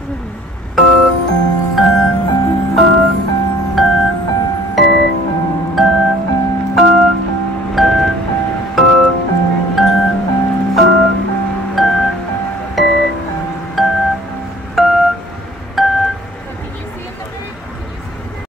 Mm-hmm.